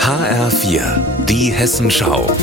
HR4, die Hessenschau.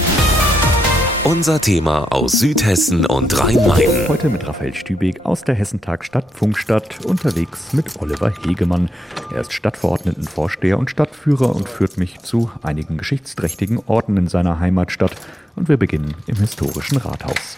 Unser Thema aus Südhessen und Rhein-Main. Heute mit Raphael Stübeck aus der Hessentag Stadt Funkstadt unterwegs mit Oliver Hegemann. Er ist Stadtverordnetenvorsteher und Stadtführer und führt mich zu einigen geschichtsträchtigen Orten in seiner Heimatstadt. Und wir beginnen im historischen Rathaus.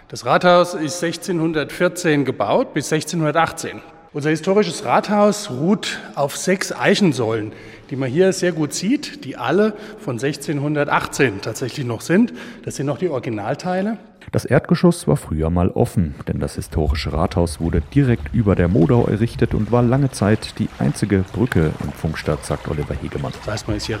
Das Rathaus ist 1614 gebaut bis 1618. Unser historisches Rathaus ruht auf sechs Eichensäulen, die man hier sehr gut sieht, die alle von 1618 tatsächlich noch sind. Das sind noch die Originalteile. Das Erdgeschoss war früher mal offen, denn das historische Rathaus wurde direkt über der Modau errichtet und war lange Zeit die einzige Brücke in Funkstadt, sagt Oliver Hegemann. Das heißt, man ist hier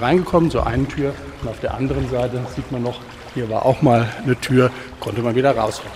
reingekommen, zur einen Tür und auf der anderen Seite sieht man noch, hier war auch mal eine Tür, konnte man wieder rauskommen.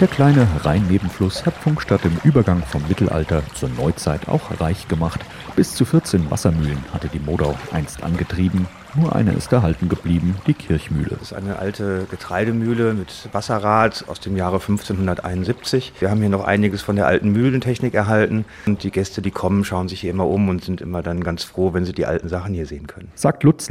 Der kleine Rhein-Nebenfluss hat Funkstadt im Übergang vom Mittelalter zur Neuzeit auch reich gemacht. Bis zu 14 Wassermühlen hatte die Modau einst angetrieben. Nur eine ist erhalten geblieben, die Kirchmühle. Das ist eine alte Getreidemühle mit Wasserrad aus dem Jahre 1571. Wir haben hier noch einiges von der alten Mühlentechnik erhalten. Und die Gäste, die kommen, schauen sich hier immer um und sind immer dann ganz froh, wenn sie die alten Sachen hier sehen können. Sagt Lutz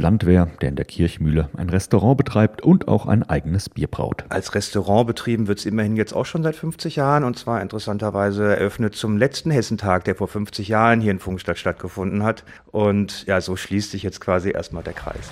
Landwehr, der in der Kirchmühle ein Restaurant betreibt und auch ein eigenes Bier braut. Als Restaurant betrieben wird es immerhin jetzt auch schon seit 50 Jahren und zwar interessanterweise eröffnet zum letzten Hessentag, der vor 50 Jahren hier in Funkstadt stattgefunden hat. Und ja, so schließt sich jetzt quasi erstmal der Kreis. Kreis.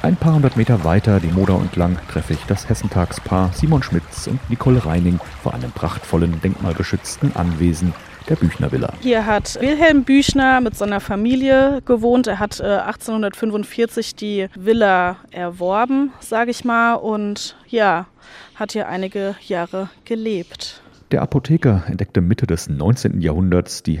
Ein paar hundert Meter weiter, die Modau entlang, treffe ich das Hessentagspaar Simon Schmitz und Nicole Reining vor einem prachtvollen, denkmalgeschützten Anwesen der Büchner Villa. Hier hat Wilhelm Büchner mit seiner Familie gewohnt. Er hat äh, 1845 die Villa erworben, sage ich mal, und ja, hat hier einige Jahre gelebt. Der Apotheker entdeckte Mitte des 19. Jahrhunderts die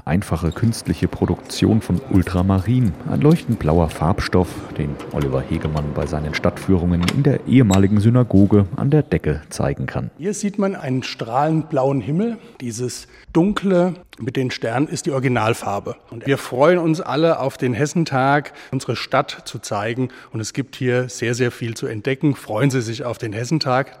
einfache künstliche Produktion von Ultramarin, ein leuchtend blauer Farbstoff, den Oliver Hegemann bei seinen Stadtführungen in der ehemaligen Synagoge an der Decke zeigen kann. Hier sieht man einen strahlend blauen Himmel. Dieses dunkle mit den Sternen ist die Originalfarbe. Und wir freuen uns alle auf den Hessentag, unsere Stadt zu zeigen. Und es gibt hier sehr, sehr viel zu entdecken. Freuen Sie sich auf den Hessentag,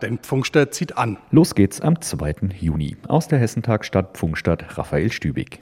denn Pfungstadt zieht an. Los geht's am 2. Juni aus der Hessentag Stadt Pfungstadt Raphael Stübig.